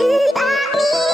You got me.